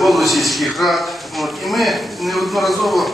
голови сільських рад. От, і ми неодноразово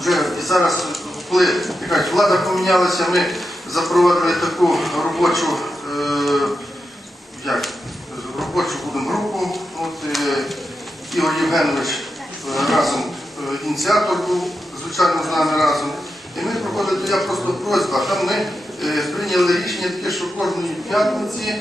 вже і зараз, коли як кажуть, влада помінялася, ми запровадили таку робочу, е, як, робочу будемо групу. От, е, Ігор Євгенович е, разом е, ініціатор був, звичайно, з нами разом. І ми проходили, я просто просьба, там ми е, прийняли рішення таке, що кожної п'ятниці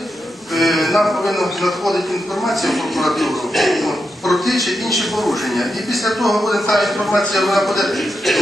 е, нам повинна надходити інформація в прокуратуру ну, про ті чи інші порушення. І після того буде та інформація, вона буде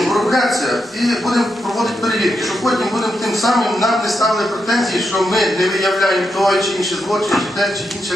оброблятися і будемо проводити перевірки, щоб потім будемо тим самим нам не ставили претензії, що ми не виявляємо той чи інший злочин, чи те чи інше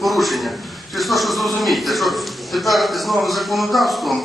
порушення. Через те, що зрозумійте, що тепер з новим законодавством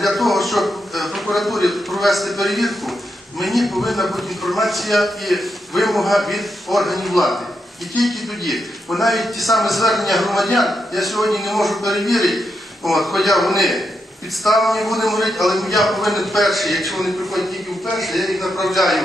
для того, щоб е, прокуратурі провести перевірку, мені повинна бути інформація і вимога від органів влади. І тільки тоді, бо навіть ті самі звернення громадян я сьогодні не можу перевірити, от, хоча вони підставлені, будемо говорити, але я повинен перший, якщо вони приходять тільки вперше, я їх направляю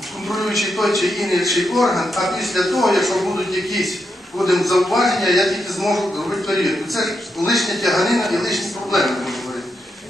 в контролюючий той чи інший орган, а після того, якщо будуть якісь будемо зауваження, я тільки зможу робити перевірку. Це ж лишня тяганина і лишні проблеми.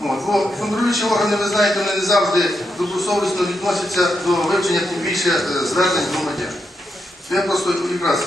От, бо контролюючі органи, ви знаєте, вони не завжди добросовісно відносяться до вивчення тим більше е, звернень громадян. Я просто якраз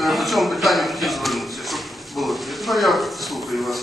е, по цьому питанню хотів звернутися, щоб було. Тепер я слухаю вас.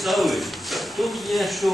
Ставович, тут є, що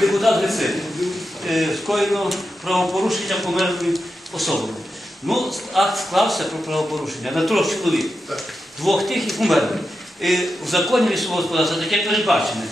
депутат Грицин е, скоєно правопорушення померлими особами. Ну, акт склався про правопорушення на трьох чоловік. Двох тих. І в законі лісового господарства таке передбачене,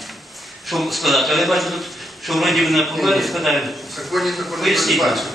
що складати. Але я бачу тут, що вроді мене померли, складають. В законі такого не Поясніть. передбачено.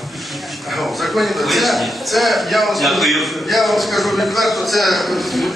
В законі це, Поясніть. це я вам скажу, Дякую. я вам скажу відверто, це е,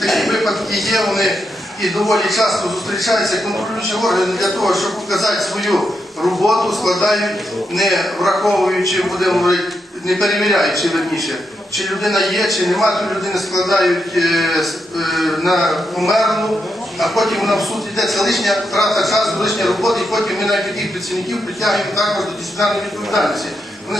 такі випадки є, вони і доволі часто зустрічаються. Контролюючі органи для того, щоб показати свою роботу, складають, не враховуючи, будемо говорити, не перевіряючи верніше, чи людина є, чи нема, то людини складають е, с- е, на померлу, а потім вона в суд йде. Це лишня трата часу, лишня роботи, і потім ми навіть таких працівників притягуємо також до дисциплінарної відповідальності. Вони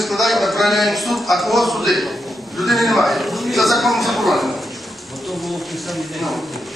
складають, направляємо в суд, а кого судити? Людини немає. Це законом заборонено.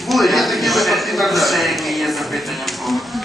Були, є такі випадки і так далі. Ще які є запитання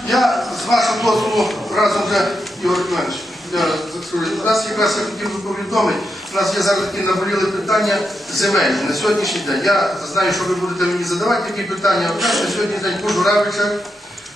Я з вашого дозволу разом вже, Ігор Іванович, закрию. Нас якраз я хотів би повідомити, у нас є зараз такі наболіли питання земельні на сьогоднішній день. Я знаю, що ви будете мені задавати такі питання. У нас на сьогоднішній день по Журавичах,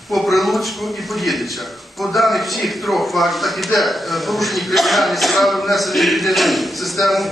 по Прилуцьку і по Дідичах. По даних всіх трьох фактах іде е, порушені кримінальні справи, внесені в єдину систему.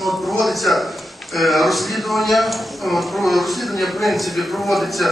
Ну, От, проводиться е, розслідування. От, про- розслідування, в принципі, проводиться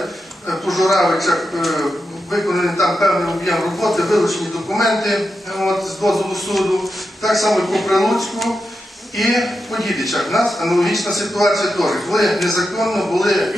е, по Журавичах, виконаний там певний об'єм роботи, вилучені документи от, з дозволу суду. Так само і по Прилуцьку і по Дідичах. У нас аналогічна ситуація теж. Коли незаконно були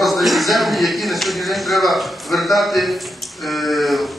роздані землі, які на сьогодні день треба вертати е,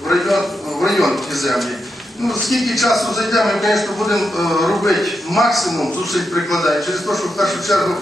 в район, в район ті землі. Ну, скільки часу зайде, ми, звісно, будемо е, робити максимум зусиль прикладаємо, через те, що в першу чергу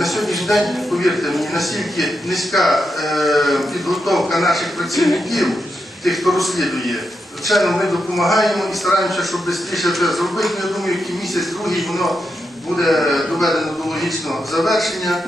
на сьогоднішній день, повірте мені, настільки низька е, підготовка наших працівників, тих, хто розслідує. Звичайно, ми допомагаємо і стараємося, щоб швидше це зробити. Ну, Я думаю, який місяць, другий воно буде доведено до логічного завершення.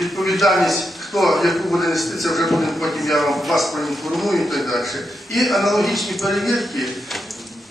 Відповідальність, хто яку буде нести, це вже буде потім я вам вас проінформую і так далі. І аналогічні перевірки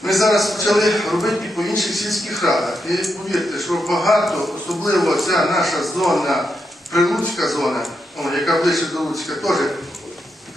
ми зараз почали робити по інших сільських радах. І повірте, що багато, особливо ця наша зона, прилуцька зона, о, яка ближче до Луцька, теж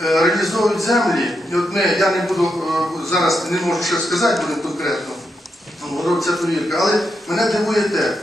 е, реалізовують землі. І ми, я не буду е, зараз не можу ще сказати буде конкретно, ну, робиться перевірка, але мене дивує те,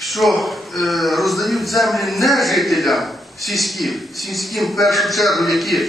що е, роздають землі не жителям сільським, сільським в першу чергу, які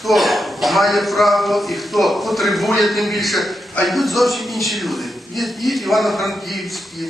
хто має право і хто потребує тим більше, а йдуть зовсім інші люди. Є і Івано-Франківські,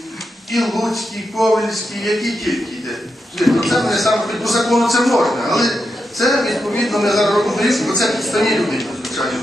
і Луцькі, і Ковельські, які тільки йде. Тобто Це не саме по закону це можна, але це відповідно ми зараз робимо перевірку, бо це підставні люди, звичайно.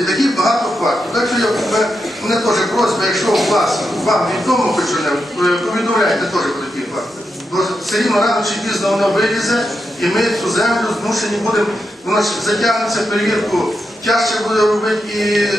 І таких багато фактів. Так що я, мене- теж просьба, якщо у вас, вам відомо хоч що-небудь, е, повідомляйте теж про такі факти. Бо все рівно рано чи пізно воно вилізе, і ми цю землю змушені будемо, вона ж затягнеться, перевірку тяжче буде робити, і е,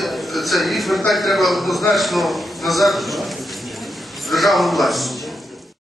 це, їх вертати треба однозначно назад в державну власність.